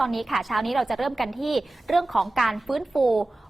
ตอนนี้ค่ะเช้านี้เราจะเริ่มกันที่เรื่องของการฟื้นฟู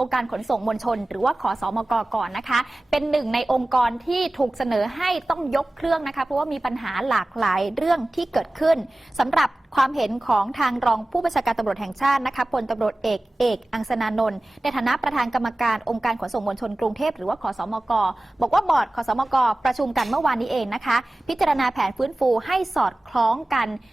องค์การขนส่งมวลชน หรือว่าขอสอมกก่อนนะคะ เป็นหนึ่งในองค์กรที่ถูกเสนอให้ต้องยกเครื่องนะคะ เพราะว่ามีปัญหาหลากหลายเรื่องที่เกิดขึ้นสำหรับ ความเห็นของทางรองผู้บัญชาการตำรวจแห่งชาตินะคะพลตำรวจเอกเอกอังสนานนท์ในฐานะประธานกรรมการองค์การขนส่งมวลชนกรุงเทพหรือว่าขอสมก บอกว่าบอร์ดขอสมก ประชุมกันเมื่อวานนี้เองนะคะ พิจารณาแผนฟื้นฟูให้สอดคล้องกัน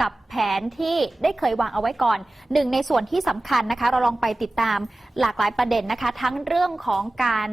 กับแผนที่ได้เคยวางเอาไว้ก่อนหนึ่งในส่วนที่สำคัญนะคะ เราลองไปติดตามหลากหลายประเด็นนะคะ ทั้งเรื่องของการ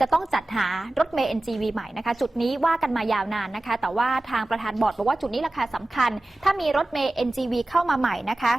จะต้องจัดหารถเมล์ NGV ใหม่นะคะ จุดนี้ว่ากันมายาวนานนะคะ แต่ว่าทางประธานบอร์ดบอกว่าจุดนี้ราคาสำคัญ ถ้ามีรถเมล์ NGV เข้ามาใหม่นะคะ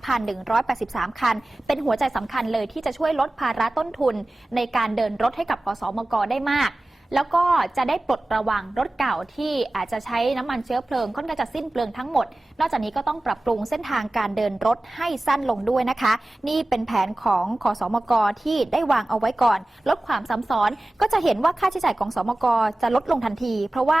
3,183 คัน เป็นหัวใจสำคัญเลยที่จะช่วยลดภาระต้นทุน ในการเดินรถให้กับกสมกได้มากแล้วก็จะได้ปลดระวังรถเก่าที่อาจจะใช้น้ำมันเชื้อเพลิงค่อนข้างจะสิ้นเปลืองทั้งหมด นอกจากนี้ก็ต้องปรับปรุงเส้นทางการเดินรถให้สั้นลงด้วยนะคะ นี่เป็นแผนของขอสมกที่ได้วางเอาไว้ก่อน ลดความซ้ำซ้อนก็จะเห็นว่าค่าใช้จ่ายของสมกจะลดลงทันที เพราะว่า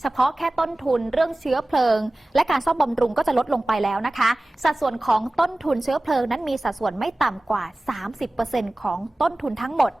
เฉพาะแค่ต้นทุนเรื่องเชื้อเพลิง และการซ่อมบำรุงก็จะลดลงไปแล้วนะคะ สัดส่วนของต้นทุนเชื้อเพลิงนั้นมีสัดส่วนไม่ต่ำกว่า 30%ของต้นทุนทั้งหมด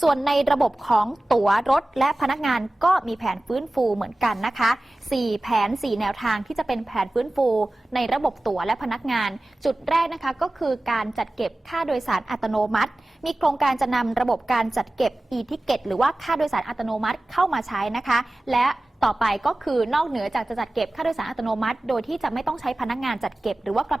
ส่วนในระบบของตั๋วรถและพนักงานก็มีแผนฟื้นฟูเหมือนกันนะคะ 4 แผน 4 แนวทางที่จะเป็นแผนฟื้นฟู ในระบบตั๋วและพนักงาน จุดแรกนะคะก็คือการจัดเก็บค่าโดยสารอัตโนมัติ มีโครงการจะนำระบบการจัดเก็บ e-ticket หรือว่าค่าโดยสารอัตโนมัติเข้ามาใช้นะคะ และต่อไปก็คือนอกเหนือจากจะจัดเก็บค่าโดยสารอัตโนมัติ โดยที่จะไม่ต้องใช้พนักงานจัดเก็บ หรือว่ากระ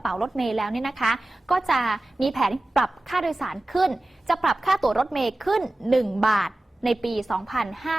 เป๋ารถเมล์แล้วเนี่ยนะคะ ก็จะมีแผนปรับค่าโดยสารขึ้น จะปรับค่าตั๋วรถเมล์ขึ้น 1 บาท ในปี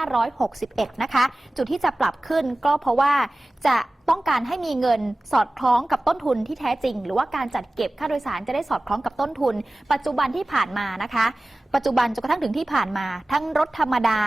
2561 นะคะ จุดที่จะปรับขึ้นก็เพราะว่าจะต้องการให้มีเงินสอดคล้องกับต้นทุนที่แท้จริง หรือว่าการจัดเก็บค่าโดยสารจะได้สอดคล้องกับต้นทุน ปัจจุบันที่ผ่านมานะคะ ปัจจุบันจนกระทั่งถึงที่ผ่านมา ทั้งรถธรรมดา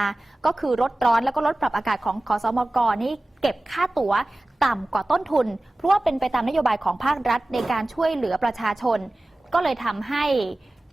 ก็คือรถร้อนแล้วก็รถปรับอากาศของขอสมกนี่เก็บค่าตั๋วต่ำกว่าต้นทุน เพราะว่าเป็นไปตามนโยบายของภาครัฐในการช่วยเหลือประชาชน ก็เลยทำให้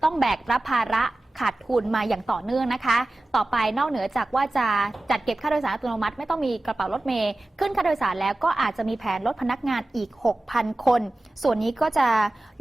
ต้องแบกรับภาระ ขาดทุนมาอย่างต่อเนื่องนะคะ ต่อไปนอกเหนือจากว่าจะจัดเก็บค่าโดยสารอัตโนมัติ ไม่ต้องมีกระเป๋ารถเมย์ขึ้นค่าโดยสารแล้วก็อาจจะมีแผนลดพนักงานอีก 6,000 คน ส่วนนี้ก็จะ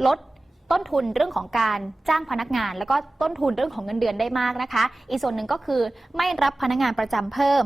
ลดต้นทุนเรื่องของการจ้างพนักงาน แล้วก็ต้นทุนเรื่องของเงินเดือนได้มากนะคะ อีกส่วนหนึ่งก็คือไม่รับพนักงานประจำเพิ่ม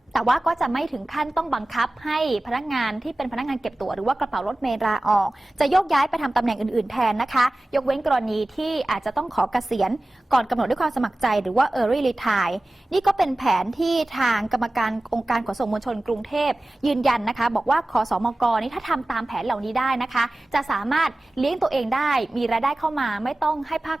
แต่ว่าก็จะไม่ถึงขั้นต้องบังคับให้พนักงานที่เป็นพนักงานเก็บตั๋วหรือว่ากระเป๋ารถเมล์ลาออก จะโยกย้ายไปทำตำแหน่งอื่น ๆ แทนนะคะ ยกเว้นกรณีที่อาจจะต้องขอเกษียณ ก่อนกำหนดด้วยความสมัครใจหรือว่า early retire นี่ก็เป็นแผนที่ทางกรรมการองค์การขนส่งมวลชนกรุงเทพ ยืนยันนะคะ บอกว่าขอสอมกนี่ถ้าทำตามแผนเหล่านี้ได้นะคะ จะสามารถเลี้ยงตัวเองได้ มีรายได้เข้ามาไม่ต้องให้ภาค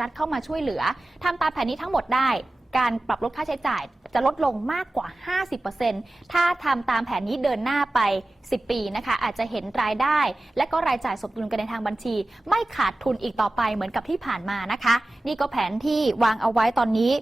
รัฐเข้ามาช่วยเหลือทำตามแผนนี้ทั้งหมดได้ การปรับลดค่าใช้จ่ายจะลดลงมากกว่า 50%ถ้าทำตามแผนนี้เดินหน้าไป 10 ปีนะคะ อาจจะเห็นรายได้ และก็รายจ่ายสมดุลกันในทางบัญชี ไม่ขาดทุนอีกต่อไปเหมือนกับที่ผ่านมานะคะ นี่ก็แผนที่วางเอาไว้ตอนนี้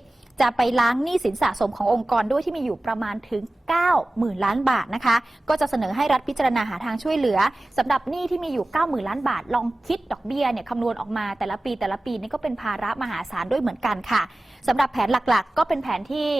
จะไปล้างหนี้สินสะสมขององค์กรด้วยที่มีอยู่ประมาณถึง 9 0,000 ล้านบาทนะคะ ก็จะเสนอให้รัฐพิจารณาหาทางช่วยเหลือสำหรับหนี้ที่มีอยู่ 90,000 ล้านบาท ลองคิดดอกเบี้ยเนี่ยคำนวณออกมาแต่ละปีแต่ละปีนี่ก็เป็นภาระมหาศาลด้วยเหมือนกันค่ะสำหรับแผนหลักๆ ก็เป็นแผนที่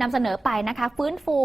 นำเสนอไปนะคะ ฟื้นฟู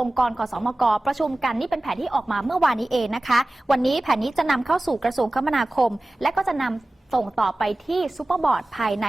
องค์กรขสมกประชุมกันนี่เป็นแผนที่ออกมาเมื่อวานนี้เองนะคะ วันนี้แผนนี้จะนำเข้าสู่กระทรวงคมนาคม และก็จะนำ ส่งต่อไปที่ซูเปอร์บอร์ดภายใน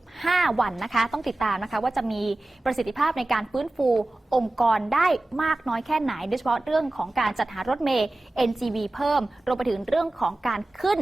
15 วันนะคะ ต้องติดตามนะคะว่าจะมีประสิทธิภาพในการฟื้นฟูองค์กรได้มากน้อยแค่ไหน โดยเฉพาะเรื่องของการจัดหารถเมย์ NGV เพิ่ม รวมไปถึงเรื่องของการขึ้น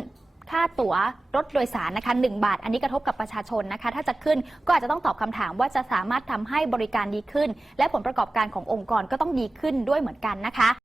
ค่าตั๋วรถโดยสารนะคะ1บาท อันนี้กระทบกับประชาชนนะคะ ถ้าจะขึ้นก็อาจจะต้องตอบคำถามว่าจะสามารถทำให้บริการดีขึ้น และผลประกอบการขององค์กรก็ต้องดีขึ้นด้วยเหมือนกันนะคะ